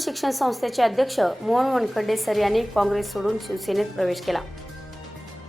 शिक्षण संस्थेचे अध्यक्ष मोहन वनखंडे सर यांनी काँग्रेस सोडून शिवसेनेत प्रवेश केला.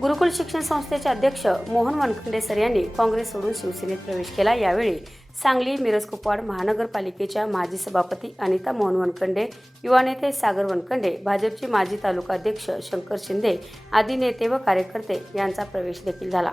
गुरुकुल शिक्षण संस्थेचे अध्यक्ष मोहन वनखंडे सर यांनी काँग्रेस सोडून शिवसेनेत प्रवेश केला. यावेळी सांगली मिरज कुपवाड महानगरपालिकेच्या माजी सभापती अनिता मोहन वनखंडे युवा नेते सागर वनखंडे भाजपचे माजी तालुका अध्यक्ष शंकर शिंदे आदी नेते व कार्यकर्ते यांचा प्रवेश देखील झाला.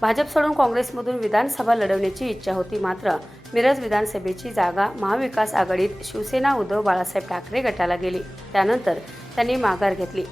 भाजप सोडून काँग्रेसमधून विधानसभा लढवण्याची इच्छा होती मात्र मिरज विधानसभेची जागा महाविकास आघाडीत शिवसेना उद्धव बाळासाहेब ठाकरे गटाला गेली. त्यानंतर त्यांनी माघार घेतली.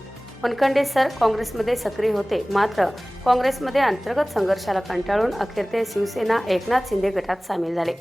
मनखंडे सर काँग्रेसमध्ये सक्रिय होते. मात्र काँग्रेसमध्ये अंतर्गत संघर्षाला कंटाळून अखेर ते शिवसेना एकनाथ शिंदे गटात सामील झाले.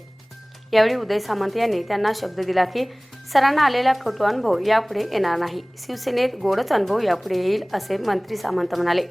यावेळी उदय सामंत यांनी त्यांना शब्द दिला की सरांना आलेला कटू अनुभव यापुढे येणार नाही. शिवसेनेत गोडच अनुभव यापुढे येईल असे मंत्री सामंत म्हणाले.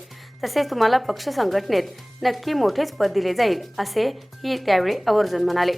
तसेच तुम्हाला पक्ष संघटनेत नक्की मोठेच पद दिले जाईल असे ही त्यावेळी आवर्जून म्हणाले.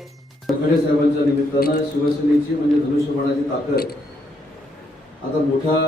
खडे साहेबांच्या निमित्तानं शिवसेनेची म्हणजे धनुष्यबाणाची ताकद आता मोठ्या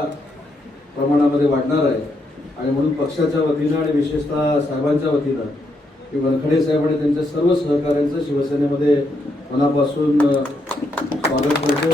प्रमाणामध्ये वाढणार आहे. आणि म्हणून पक्षाच्या वतीनं आणि विशेषतः साहेबांच्या वतीनं की वनखडे साहेब आणि त्यांच्या सर्व सहकाऱ्यांचं शिवसेनेमध्ये मनापासून स्वागत करतो.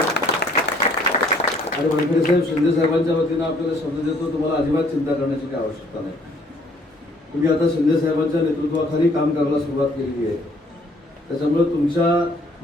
आणि वनखडे साहेब शिंदे साहेबांच्या वतीनं आपल्याला शब्द देतो तुम्हाला अजिबात चिंता करण्याची काही आवश्यकता नाही. तुम्ही आता शिंदे साहेबांच्या नेतृत्वाखाली काम करायला सुरुवात केलेली आहे. त्याच्यामुळे तुमच्या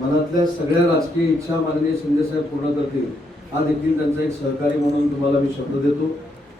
मनातल्या सगळ्या राजकीय इच्छा माननीय शिंदेसाहेब पूर्ण करतील हा देखील त्यांचा एक सहकारी म्हणून तुम्हाला मी शब्द देतो.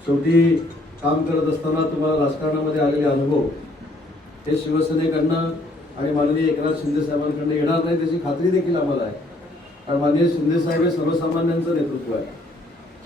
शेवटी काम करत असताना तुम्हाला राजकारणामध्ये आलेले अनुभव हे शिवसेनेकडनं आणि माननीय एकनाथ शिंदे साहेबांकडनं येणार नाही त्याची खात्री देखील आम्हाला आहे. कारण माननीय शिंदे साहेब हे सर्वसामान्यांचं नेतृत्व आहे.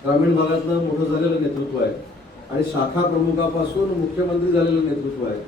ग्रामीण भागातलं मोठं झालेलं नेतृत्व आहे. आणि शाखा प्रमुखापासून मुख्यमंत्री झालेलं नेतृत्व आहे.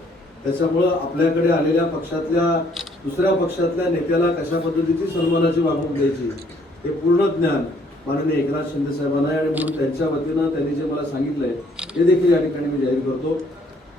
त्याच्यामुळं आपल्याकडे आलेल्या पक्षातल्या दुसऱ्या पक्षातल्या नेत्याला कशा पद्धतीची सन्मानाची वागणूक द्यायची हे पूर्ण ज्ञान माननीय एकनाथ शिंदे साहेबांना आहे आणि म्हणून त्यांच्या वतीनं त्यांनी जे मला सांगितलंय ते देखील या ठिकाणी मी जाहीर करतो.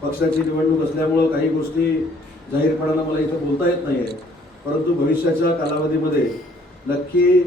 पक्षाची निवडणूक असल्यामुळं काही गोष्टी जाहीरपणानं मला इथं बोलता येत नाही आहे परंतु भविष्याच्या कालावधीमध्ये नक्की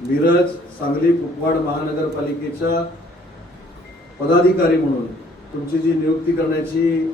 मिरज सांगली कुपवाड महानगरपालिकेच्या पदाधिकारी म्हणून तुमची जी नियुक्ती करण्याची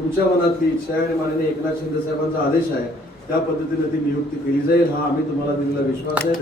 तुमच्या मनातली इच्छा आहे आणि माननीय एकनाथ शिंदे साहेबांचा आदेश आहे त्या पद्धतीने ती नियुक्ती केली जाईल हा आम्ही तुम्हाला दिलेला विश्वास आहे.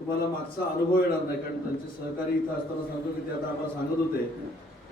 तुम्हाला मागचा अनुभव येणार नाही कारण त्यांचे सहकारी इथं असताना सांगतो की ते आता आम्हाला सांगत होते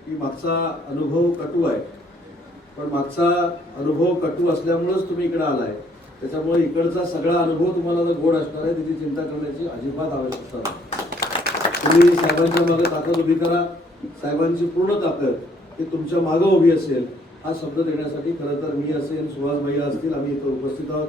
की मागचा अनुभव कटू आहे. पण मागचा अनुभव कटू असल्यामुळेच तुम्ही इकडे आलाय. त्याच्यामुळे इकडचा सगळा अनुभव तुम्हाला जर गोड असणार आहे त्याची चिंता करण्याची अजिबात आवश्यकता नाही. तुम्ही साहेबांच्या मागे ताकद उभी करा. साहेबांची पूर्ण ताकद ही तुमच्या मागं उभी असेल. हा शब्द देण्यासाठी खरं तर मी असेल सुहास भैया असतील आम्ही इथं उपस्थित आहोत.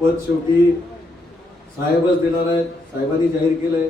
पद शेवटी साहेबच देणार आहेत. साहेबांनी जाहीर केलं आहे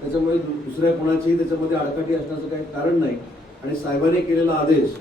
त्याच्यामुळे दुसऱ्या कोणाचीही त्याच्यामध्ये आडकाठी असण्याचं काही कारण नाही. आणि साहेबांनी केलेला आदेश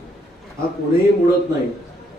हा कोणीही मोडत नाही.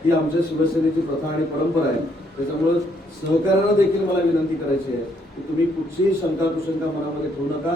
ही आमच्या शिवसेनेची प्रथा आणि परंपरा आहे. त्याच्यामुळं सहकार्याला देखील मला विनंती करायची आहे की तुम्ही कुठचीही शंका कुशंका मनामध्ये ठेवू नका.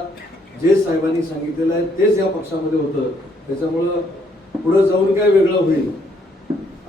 जे साहेबांनी सांगितलेलं आहे तेच या पक्षामध्ये होतं. त्याच्यामुळं पुढं जाऊन काय वेगळं होईल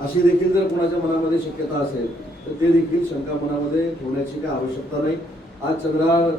अशी देखील जर कोणाच्या मनामध्ये शक्यता असेल तर ते देखील शंका मनामध्ये होण्याची काही आवश्यकता नाही. आज चंद्रार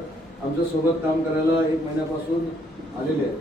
आमच्यासोबत काम करायला एक महिन्यापासून आलेले आहेत.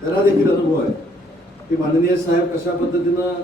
त्यांना देखील अनुभव आहे की माननीय साहेब कशा पद्धतीनं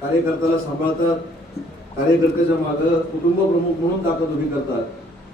कार्यकर्त्याला सांभाळतात कार्यकर्त्याच्या मागं कुटुंब प्रमुख म्हणून ताकद उभी करतात.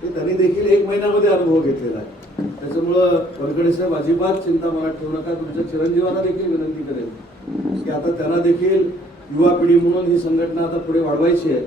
ते त्यांनी देखील एक महिन्यामध्ये अनुभव घेतलेला आहे. त्याच्यामुळं वरकडे साहेब अजिबात चिंता मला ठेवू नका. तुमच्या चिरंजीवांना देखील विनंती करेल की आता त्यांना देखील युवा पिढी म्हणून ही संघटना आता पुढे वाढवायची आहे.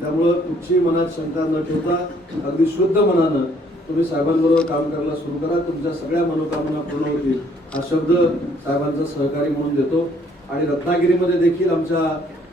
त्यामुळं कुठची मनात शंका न ठेवता अगदी शुद्ध मनानं तुम्ही साहेबांबरोबर काम करायला सुरू करा. तुमच्या सगळ्या मनोकामना पूर्ण होतील. हा शब्द साहेबांचा सहकारी म्हणून देतो. आणि रत्नागिरीमध्ये देखील आमच्या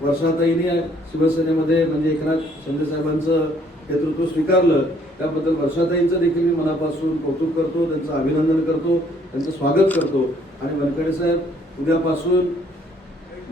वर्षाताईने शिवसेनेमध्ये म्हणजे एकनाथ शिंदे साहेबांचं नेतृत्व स्वीकारलं. त्याबद्दल वर्षाताईंचं देखील मी मनापासून कौतुक करतो त्यांचं अभिनंदन करतो त्यांचं स्वागत करतो. आणि वनखेडे साहेब उद्यापासून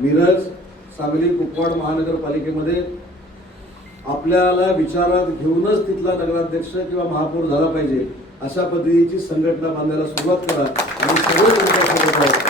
मिरज सांगली कुपवाड महानगरपालिकेमध्ये आपल्याला विचारात घेऊनच तिथला नगराध्यक्ष किंवा महापौर झाला पाहिजे अशा पद्धतीची संघटना बांधायला सुरुवात करा. आणि सगळे तुमच्यासोबत आहेत.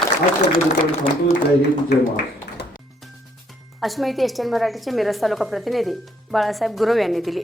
थांबतो. जय हिंद जय महाराष्ट्र. अशी माहिती एस टी मराठीचे मिरज तालुका प्रतिनिधी बाळासाहेब गुरव यांनी दिली.